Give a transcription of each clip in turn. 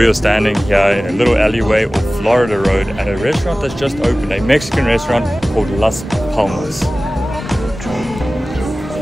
we are standing here in a little alleyway off Florida Road at a restaurant that's just opened, a Mexican restaurant called Las Palmas.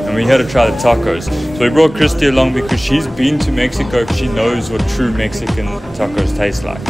And we're here to try the tacos. So we brought Christy along because she's been to Mexico. She knows what true Mexican tacos taste like.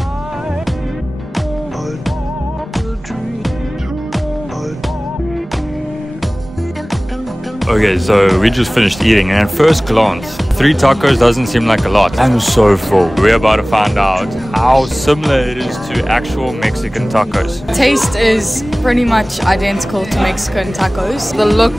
Okay, so we just finished eating, and at first glance, three tacos doesn't seem like a lot. I'm so full. We're about to find out how similar it is to actual Mexican tacos. Taste is pretty much identical to Mexican tacos. The look,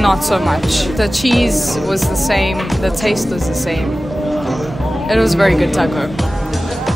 not so much. The cheese was the same, the taste was the same. It was a very good taco.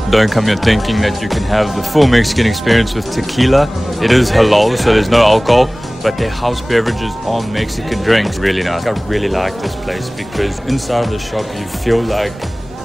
Don't come here thinking that you can have the full Mexican experience with tequila. It is halal, so there's no alcohol, but their house beverages are Mexican drinks. Really nice. I really like this place because inside the shop you feel like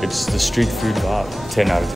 it's the street food vibe. 10 out of 10.